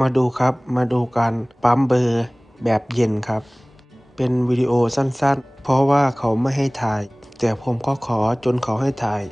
มาดูครับ มาดูการปั๊มเบอร์แบบเย็นครับ เป็นวิดีโอสั้นๆ เพราะว่าเขาไม่ให้ถ่าย แต่ผมก็ขอจนเขาให้ถ่าย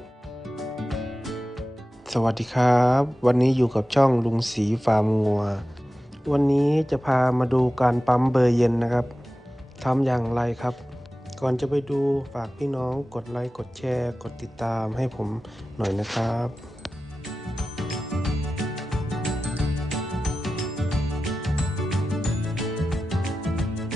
สวัสดีครับ วันนี้อยู่กับช่องลุงสีฟาร์มงัว วันนี้จะพามาดูการปั๊มเบอร์เย็นนะครับทำอย่างไรครับ ก่อนจะไปดูฝากพี่น้องกดไลค์กดแชร์ กดติดตามให้ผมหน่อยนะครับ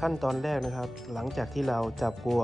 ขั้นตอนแรกนะครับ หลังจากที่เราจับวัว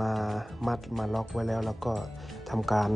มามัดมาล็อกไว้แล้ว แล้วก็ทำการ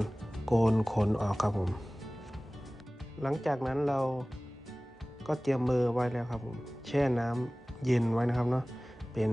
โกนขนออกครับผม หลังจากนั้นเราก็เตรียมมือไว้แล้วครับผมแช่น้ำเย็นไว้นะครับเนาะเป็น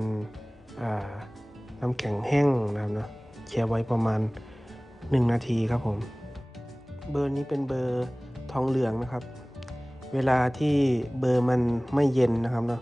น้ำแข็งแห้งนะครับเนาะแช่ไว้ประมาณ 1 นาทีครับผม เบอร์นี้เป็นเบอร์ทองเหลืองนะครับ เวลาที่เบอร์มันไม่เย็นนะครับเนาะ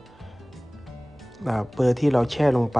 เบอร์ที่เราแช่ลงไป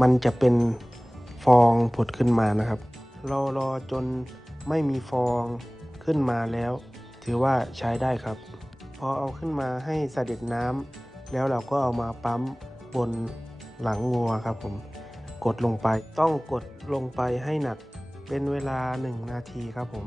มันจะเป็นฟองผุดขึ้นมานะครับ เรารอจนไม่มีฟองขึ้นมาแล้ว ถือว่าใช้ได้ครับ พอเอาขึ้นมาให้สะเด็จน้ำแล้วเราก็เอามาปั๊มบนหลังงัวครับผมกดลงไปต้องกดลงไปให้หนักเป็นเวลา 1 นาทีครับผม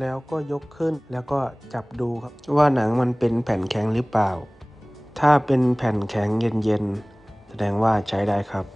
แล้วก็ยกขึ้นแล้วก็จับดูครับว่าหนังมันเป็นแผ่นแข็งหรือเปล่า ถ้าเป็นแผ่นแข็งเย็นๆ แสดงว่าใช้ได้ครับ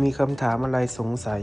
มีคำถามอะไรสงสัย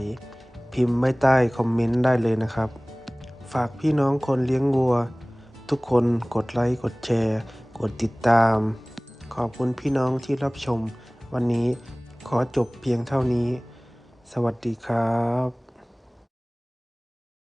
พิมพ์ไว้ใต้คอมเมนต์ได้เลยนะครับ ฝากพี่น้องคนเลี้ยงวัว ทุกคนกดไลค์ กดแชร์ กดติดตาม ขอบคุณพี่น้องที่รับชม วันนี้ขอจบเพียงเท่านี้ สวัสดีครับ